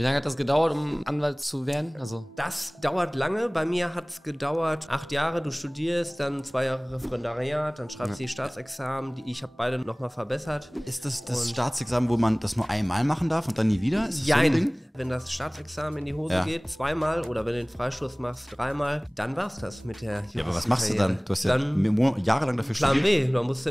Wie lange hat das gedauert, um Anwalt zu werden? Also Das dauert lange. Bei mir hat es gedauert acht Jahre. Du studierst, dann zwei Jahre Referendariat, dann schreibst du die Staatsexamen. Die, ich habe beide nochmal verbessert. Ist das das Staatsexamen, wo man das nur einmal machen darf und dann nie wieder? Ist das so ein Jein. Ding? Wenn das Staatsexamen in die Hose Ja. geht, zweimal oder wenn du den Freistoß machst, dreimal, dann war's das mit der Ja, aber was machst du dann? Du hast ja Dann jahrelang dafür Plan studiert. B, da musst du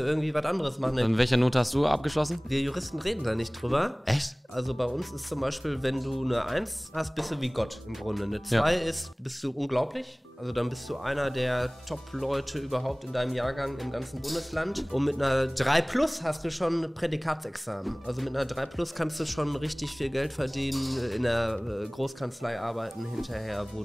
irgendwie was anderes machen. in welcher Note hast du abgeschlossen? Wir Juristen reden da nicht drüber. Echt? Also bei uns ist zum Beispiel, wenn du eine 1 hast, bist du wie Gott im Grunde. Eine 2 ist, bist du unglaublich. Also dann bist du einer der Top-Leute überhaupt in deinem Jahrgang im ganzen Bundesland. Und mit einer 3 Plus hast du schon ein Prädikatsexamen. Also mit einer 3 Plus kannst du schon richtig viel Geld verdienen, in der äh, Großkanzlei arbeiten hinterher, wo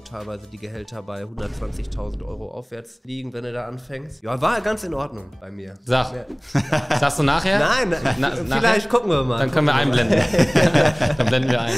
teilweise die Gehälter bei 120.000 Euro aufwärts liegen, wenn du da anfängst. Ja, war ganz in Ordnung bei mir. Sag. Ja. Sagst du nachher? Nein, Na- vielleicht nachher? gucken wir mal. Dann können wir einblenden. Dann blenden wir ein.